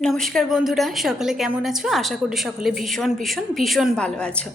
নমস্কার বন্ধুরা, সকলে কেমন আছো? আশা করি সকলে ভীষণ ভীষণ ভীষণ ভালো আছো।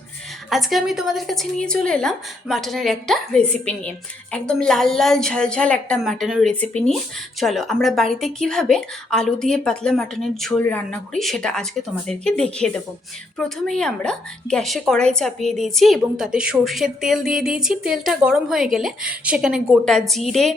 আজকে আমি তোমাদের কাছে নিয়ে চলে এলাম মাটনের একটা রেসিপি নিয়ে। একদম লাল লাল ঝাল ঝাল একটা মাটনের রেসিপি নিয়ে। চলো, আমরা বাড়িতে কীভাবে আলু দিয়ে পাতলা মাটনের ঝোল রান্না করি সেটা আজকে তোমাদেরকে দেখিয়ে দেবো। প্রথমেই আমরা গ্যাসে কড়াই চাপিয়ে দিয়েছি এবং তাতে সর্ষের তেল দিয়ে দিয়েছি। তেলটা গরম হয়ে গেলে সেখানে গোটা জিরে,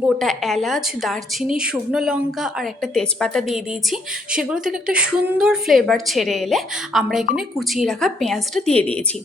গোটা এলাচ, দারচিনি, শুকনো লঙ্কা আর একটা তেজপাতা দিয়ে দিয়েছি। সেগুলো থেকে একটা সুন্দর ফ্লেভার ছেড়ে এলে আমরা এখানে কুচিয়ে রাখা পেঁয়াজটা দিয়ে দিয়েছি।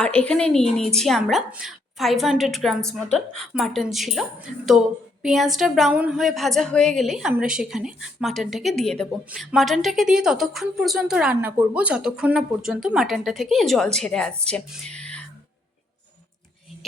আর এখানে নিয়ে নিয়েছি আমরা ফাইভ হান্ড্রেড গ্রামস মতন মাটন ছিল। তো পেঁয়াজটা ব্রাউন হয়ে ভাজা হয়ে গেলেই আমরা সেখানে মাটনটাকে দিয়ে দেবো। মাটনটাকে দিয়ে ততক্ষণ পর্যন্ত রান্না করব, যতক্ষণ না পর্যন্ত মাটনটা থেকে জল ছেড়ে আসছে।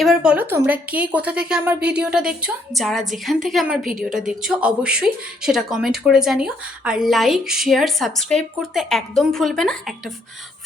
এবার বলো তোমরা কে কোথা থেকে আমার ভিডিওটা দেখছ? যারা যেখান থেকে আমার ভিডিওটা দেখছ, অবশ্যই সেটা কমেন্ট করে জানিও। আর লাইক শেয়ার সাবস্ক্রাইব করতে একদম ভুলবে না, একটা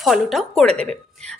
ফলোটাও করে দেবে।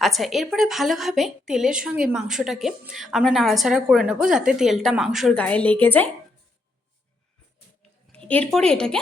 আচ্ছা এরপরে ভালোভাবে তেলের সঙ্গে মাংসটাকে আমরা নাড়াচাড়া করে নেব, যাতে তেলটা মাংসর গায়ে লেগে যায়। এরপরে এটাকে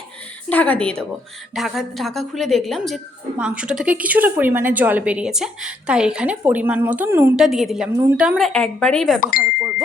ঢাকা দিয়ে দেবো। ঢাকা ঢাকা খুলে দেখলাম যে মাংসটা থেকে কিছুটা পরিমাণে জল বেরিয়েছে, তাই এখানে পরিমাণ মতো নুনটা দিয়ে দিলাম। নুনটা আমরা একবারেই ব্যবহার করব।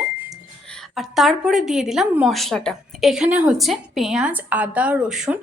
আর তারপরে দিয়ে দিলাম মশলাটা। এখানে হচ্ছে পেঁয়াজ, আদা, রসুন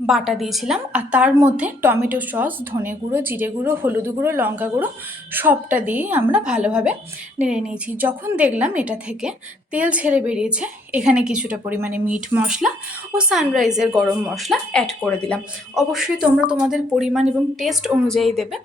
বাটা দিয়েছিলাম আর তার মধ্যে টমেটো সস, ধনে গুঁড়ো, জিরে গুঁড়ো, হলুদ গুঁড়ো, লঙ্কা গুঁড়ো সবটা দিয়েই আমরা ভালোভাবে নেড়ে নিয়েছি। যখন দেখলাম এটা থেকে তেল ছেড়ে বেরিয়েছে, এখানে কিছুটা পরিমাণে মিট মশলা ও সানরাইজের গরম মশলা অ্যাড করে দিলাম। অবশ্যই তোমরা তোমাদের পরিমাণ এবং টেস্ট অনুযায়ী দেবে।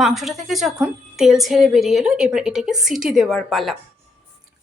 মাংসটা থেকে যখন তেল ছেড়ে বেরিয়ে এলো, এবার এটাকে সিটি দেওয়ার পালা।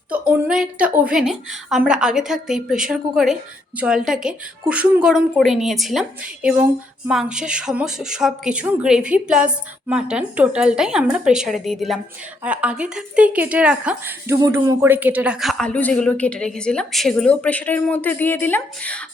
তো অন্য একটা ওভেনে আমরা আগে থাকতেই প্রেশার কুকারে জলটাকে কুসুম গরম করে নিয়েছিলাম এবং মাংসের সমস্ত সব কিছু গ্রেভি প্লাস মাটন টোটালটাই আমরা প্রেশারে দিয়ে দিলাম। আর আগে থাকতেই কেটে রাখা ডুমো ডুমো করে কেটে রাখা আলু যেগুলো কেটে রেখেছিলাম সেগুলোও প্রেশারের মধ্যে দিয়ে দিলাম।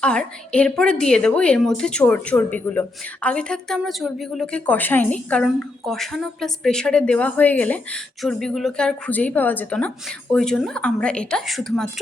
আর এরপরে দিয়ে দেবো এর মধ্যে চোর, চর্বিগুলো। আগে থাকতে আমরা চর্বিগুলোকে কষাইনি কারণ কষানো প্লাস প্রেশারে দেওয়া হয়ে গেলে চর্বিগুলোকে আর খুঁজেই পাওয়া যেত না। ওই জন্য আমরা এটা শুধুমাত্র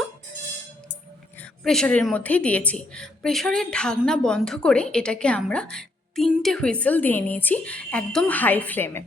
প্রেশারের মধ্যেই দিয়েছি। প্রেশারের ঢাকনা বন্ধ করে এটাকে আমরা তিনটে হুইসেল দিয়ে নিয়েছি একদম হাই ফ্লেমে।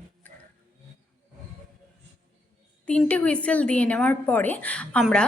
তিনটে হুইসেল দিয়ে নেওয়ার পরে আমরা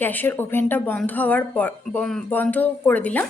গ্যাসের ওভেনটা বন্ধ হওয়ার পর বন্ধ করে দিলাম।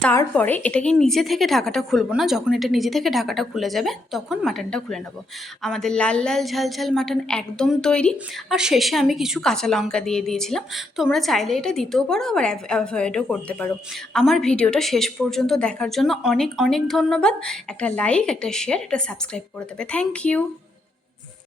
তারপরে এটাকে নিজে থেকে ঢাকাটা খুলবো না। যখন এটা নিজে থেকে ঢাকাটা খুলে যাবে, তখন মাটনটা খুলে নেব। আমাদের লাল লাল ঝাল ঝাল মাটন একদম তৈরি। আর শেষে আমি কিছু কাঁচা লঙ্কা দিয়ে দিয়েছিলাম। তোমরা চাইলে এটা দিতেও পারো, আবার অ্যাভয়েডও করতে পারো। আমার ভিডিওটা শেষ পর্যন্ত দেখার জন্য অনেক অনেক ধন্যবাদ। একটা লাইক, একটা শেয়ার, একটা সাবস্ক্রাইব করে দেবে। Thank you.